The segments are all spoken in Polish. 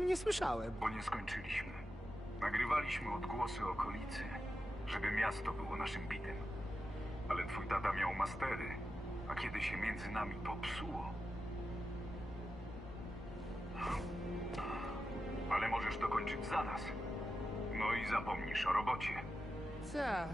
tym nie słyszałem. Bo nie skończyliśmy. Nagrywaliśmy odgłosy okolicy, żeby miasto było naszym bitem. Ale twój tata miał mastery, a kiedy się między nami popsuło... Ale możesz dokończyć za nas. No i zapomnisz o robocie. Ta.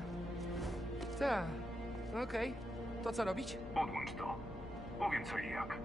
Ta. Okej. To co robić? Podłącz to. Powiem co i jak.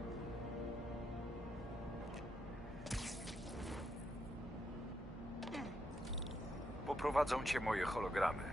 Poprowadzą cię moje hologramy.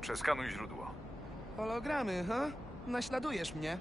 Przeskanuj źródło. Hologramy, ha? Naśladujesz mnie.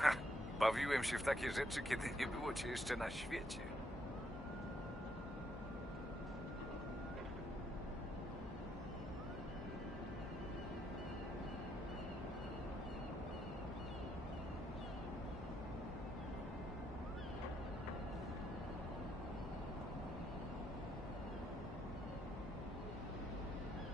Bawiłem się w takie rzeczy, kiedy nie było cię jeszcze na świecie.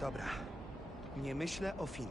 Dobra. Nie myślę o Finn.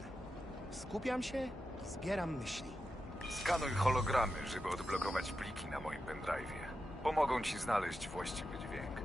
Skupiam się i zbieram myśli. Skanuj hologramy, żeby odblokować pliki na moim pendrive'ie. Pomogą ci znaleźć właściwy dźwięk.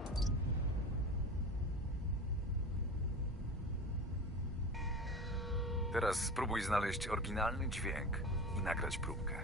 Teraz spróbuj znaleźć oryginalny dźwięk i nagrać próbkę.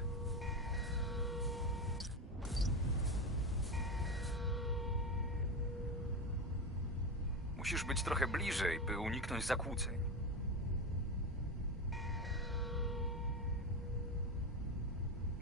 Trochę bliżej, by uniknąć zakłóceń.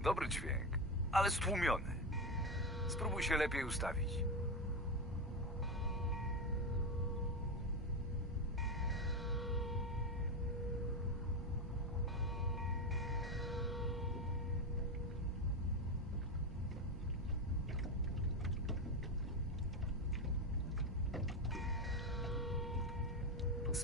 Dobry dźwięk, ale stłumiony. Spróbuj się lepiej ustawić.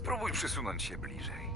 Spróbuj przysunąć się bliżej.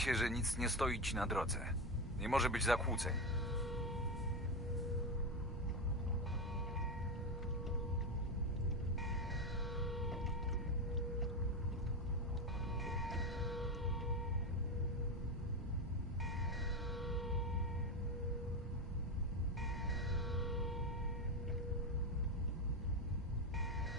Się, że nic nie stoi ci na drodze. Nie może być zakłóceń.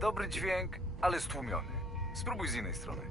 Dobry dźwięk, ale stłumiony. Spróbuj z innej strony.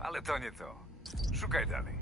Ale to nie to. Szukaj dalej.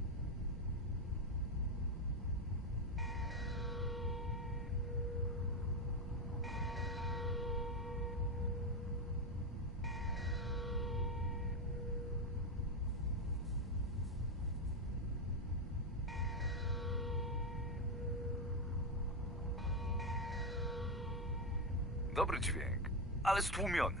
Ale stłumiony.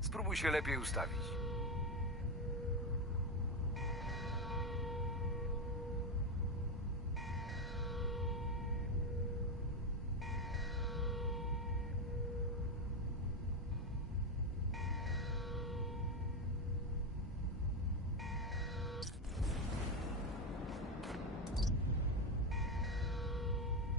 Spróbuj się lepiej ustawić.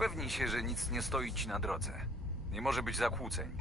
Upewnij się, że nic nie stoi ci na drodze. Nie może być zakłóceń.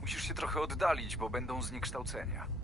Musisz się trochę oddalić, bo będą zniekształcenia.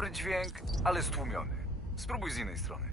Dobry dźwięk, ale stłumiony. Spróbuj z innej strony.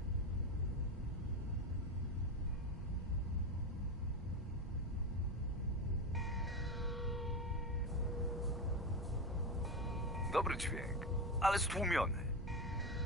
Dobry dźwięk, ale stłumiony.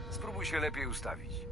Spróbuj się lepiej ustawić.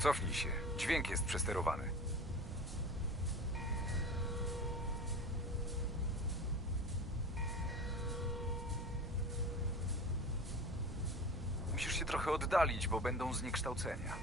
Cofnij się. Dźwięk jest przesterowany. Musisz się trochę oddalić, bo będą zniekształcenia.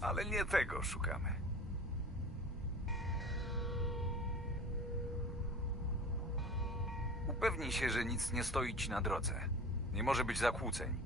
Ale nie tego szukamy. Upewnij się, że nic nie stoi ci na drodze. Nie może być zakłóceń.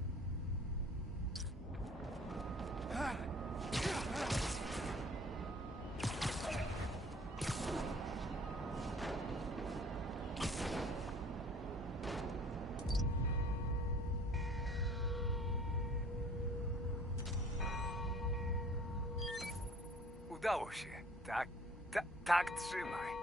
Udało się. Tak, tak, tak trzymaj.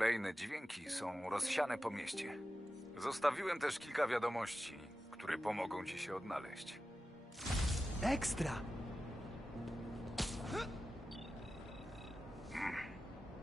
Kolejne dźwięki są rozsiane po mieście. Zostawiłem też kilka wiadomości, które pomogą ci się odnaleźć. Ekstra!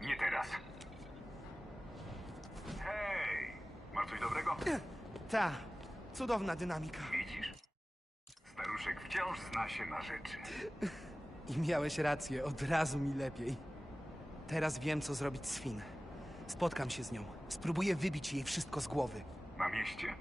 Nie teraz. Hej! Masz coś dobrego? Ta, cudowna dynamika. Widzisz? Staruszek wciąż zna się na rzeczy. I miałeś rację, od razu mi lepiej. Teraz wiem, co zrobić z Finn. Spotkam się z nią. Spróbuję wybić jej wszystko z głowy. Na mieście?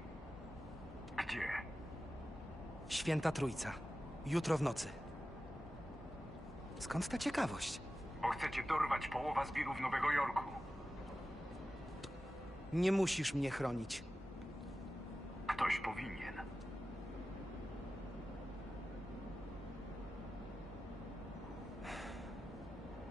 Gdzie? Święta Trójca. Jutro w nocy. Skąd ta ciekawość? Bo chcecie dorwać połowa zbirów Nowego Jorku. Nie musisz mnie chronić. Ktoś powinien.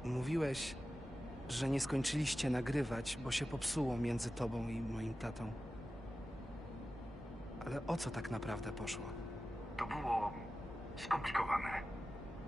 Mówiłeś, że nie skończyliście nagrywać, bo się popsuło między tobą i moim tatą. Ale o co tak naprawdę poszło? To było skomplikowane.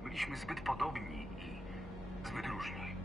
Byliśmy zbyt podobni i zbyt różni.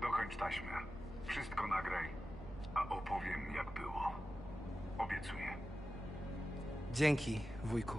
Dokończ taśmę. Wszystko nagraj, a opowiem jak było. Obiecuję. Dzięki, wujku.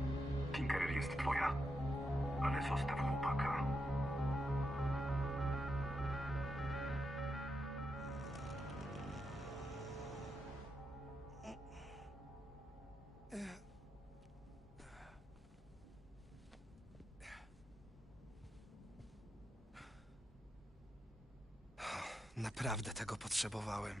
Potrzebowałem.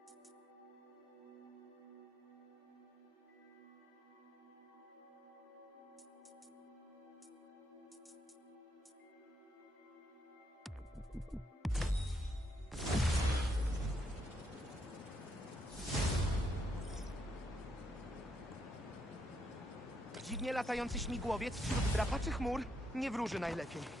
Dziwnie latający śmigłowiec wśród drapaczy chmur nie wróży najlepiej.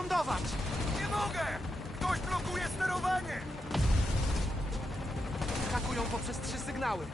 Musisz lądować! Nie mogę! Ktoś blokuje sterowanie! Hakują poprzez trzy sygnały.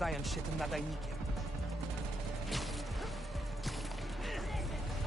Zająć się tym nadajnikiem.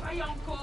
Pająku!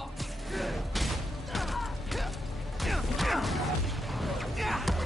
To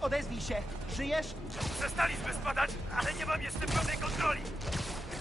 Odezwij się. Żyjesz? Przestaliśmy spadać, ale nie mam jeszcze pełnej kontroli.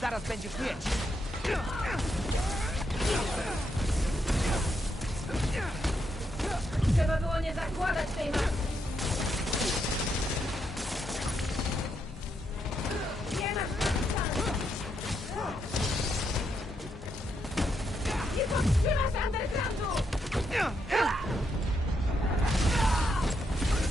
Zaraz będziesz mieć.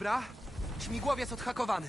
Dobra, śmigłowiec odhakowany.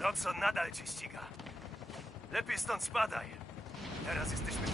Rodson nadal cię ściga. Lepiej stąd spadaj. Teraz jesteśmy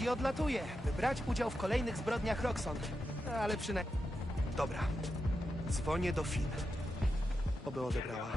I odlatuje, by brać udział w kolejnych zbrodniach Roxon. Ale przynajmniej... Dobra, dzwonię do Finn. Oby odebrała.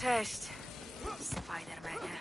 Cześć, Spidermanie.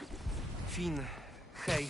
Finn, hej.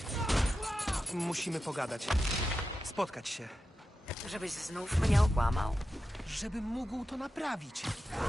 Musimy pogadać. Spotkać się. Żebyś znów mnie okłamał? Żebym mógł to naprawić.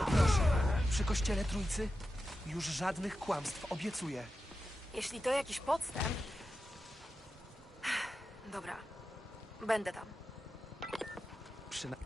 Proszę, przy kościele Trójcy już żadnych kłamstw, obiecuję. Jeśli to jakiś podstęp... Dobra, będę tam. Przyna...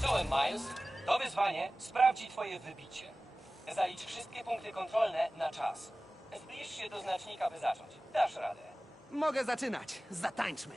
Czołem, Miles. Wyzwanie sprawdzi twoje wybicie. Zalicz wszystkie punkty kontrolne na czas. Zbliż się do znacznika, by zacząć. Dasz radę. Mogę zaczynać. Zatańczmy.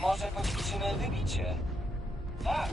Może poćwiczymy wybicie? Tak,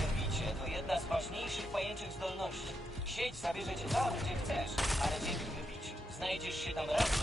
wybicie to jedna z ważniejszych pajęczych zdolności. Sieć zabierze cię tam, gdzie chcesz, ale dzięki wybiciu znajdziesz się tam raz,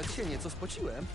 nawet się nieco spociłem.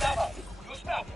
Dawaj, już prawie.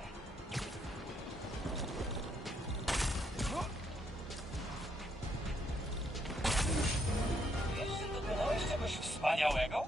Wspaniałego?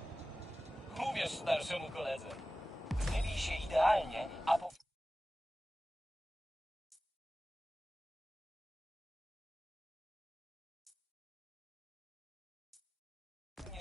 Uwierz starszemu koledze. Się idealnie, a po...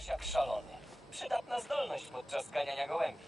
Jak szalony. Przydatna zdolność podczas ganiania gołębi.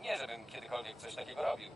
Nie, żebym kiedykolwiek coś takiego robił.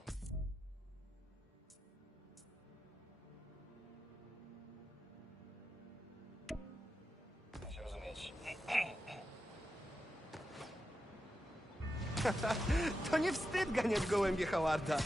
To nie wstyd ganiać gołębie Howarda.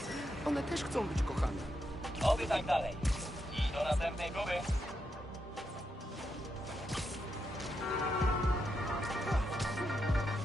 One też chcą być kochane. Oby tak dalej. I do następnej próby.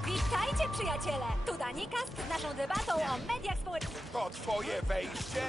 Witajcie przyjaciele! Tu Danikas z naszą debatą o mediach społecznościowych. To twoje wejście?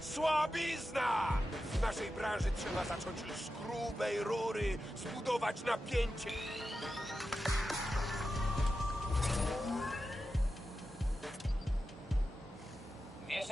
Słabizna! W naszej branży trzeba zacząć z grubej rury, zbudować napięcie.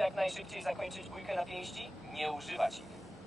Jak najszybciej zakończyć bójkę na pięści? Nie używać ich.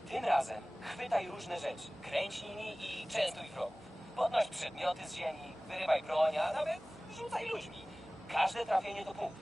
Tym razem chwytaj różne rzeczy, kręć nimi i częstuj wrogów. Podnoś przedmioty z ziemi, wyrywaj broń, a nawet rzucaj ludźmi. Każde trafienie to punkt.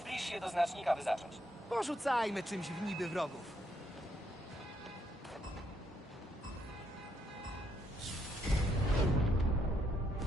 Zbliż się do znacznika, by zacząć. Porzucajmy czymś w niby wrogów.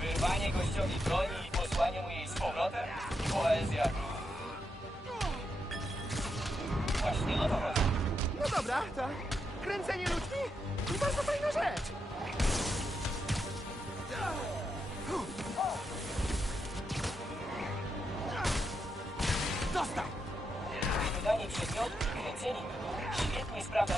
Wyrwanie gościowi broni i posłanie mu jej z powrotem? Poezja. No dobra, to kręcenie ludźmi bardzo fajna rzecz.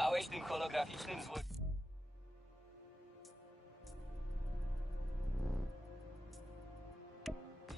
Dałeś tym holograficznym zło...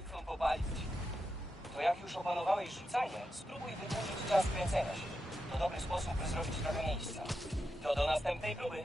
Chcą popalić. To jak już opanowałeś rzucanie, spróbuj wydłużyć czas kręcenia się. To dobry sposób, by zrobić trochę miejsca. To do następnej próby.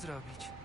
Zrobić?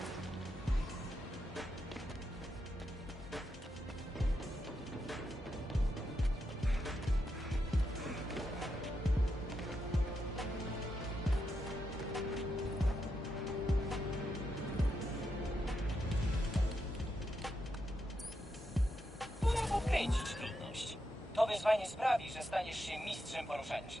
Pokręcić trudność. To wyzwanie sprawi, że staniesz się mistrzem poruszania się.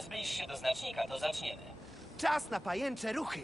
Zbliż się do znacznika, to zaczniemy. Czas na pajęcze ruchy.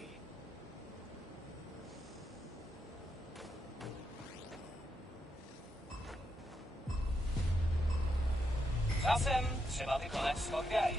Czasem trzeba wykonać skok wiary.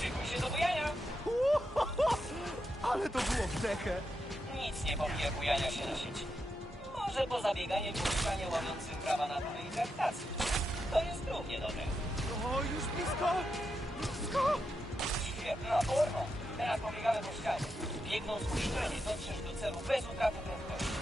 Szykuj się do bujania. Ale to było wdechę. Nic nie pomija bujania się na sieci. Może poza bieganiem poruszanie łamiącym prawa natury i grawitacji. To jest równie dobre. O, już blisko. Blisko. Świetna forma. Teraz pobiegamy po ścianie. Biegnąc po ścianie dotrzesz do celu bez utraty prędkości.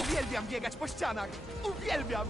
Uwielbiam biegać po ścianach. Uwielbiam.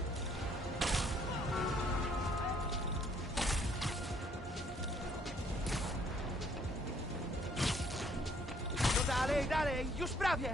No dalej, dalej. Już prawie.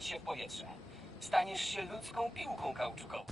Wzbić się w powietrze. Staniesz się ludzką piłką kauczukową.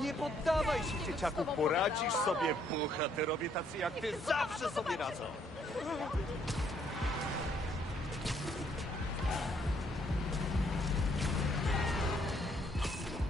Nie poddawaj się, dzieciaku, poradzisz sobie. Bohaterowie tacy jak ty zawsze sobie radzą.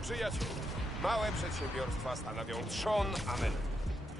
Przyjaciół, małe przedsiębiorstwa stanowią trzon Amen.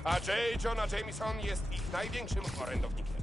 A J. Jonah Jameson jest ich największym orędownikiem.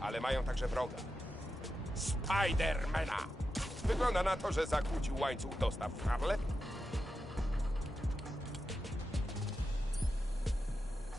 Ale mają także wroga. Spidermana. Wygląda na to, że zakłócił łańcuch dostaw w Harlem.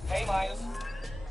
Hej Miles,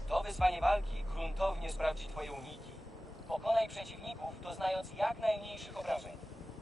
to wyzwanie walki gruntownie sprawdzi twoje uniki. Pokonaj przeciwników, doznając jak najmniejszych obrażeń.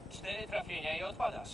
Cztery trafienia i odpadasz.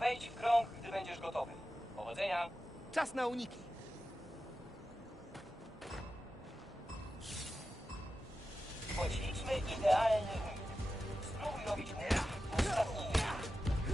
Wejdź w krąg, gdy będziesz gotowy. Powodzenia! Czas na uniki. Poćwiczmy idealny unik. Spróbuj robić unik ostatni.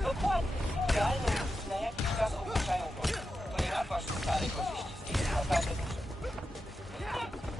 Dokładnie. Idealne uniki na jakiś czas ogłuszają gości. Ponieważ sztuka, ale korzyści z nich naprawdę duże.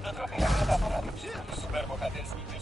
To trochę jak metafora tych wszystkich superbohaterskich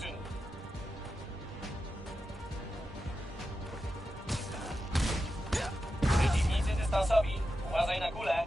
dystansowi. Uważaj na kulę.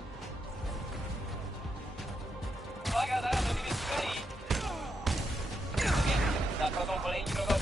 Uwaga, zaraz do ciebie strzeli. Nadchodzą kolejni wrogowie.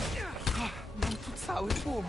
Mam tu cały tłum.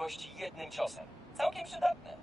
Gości jednym ciosem. Całkiem przydatne.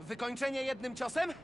Wykończenie jednym ciosem?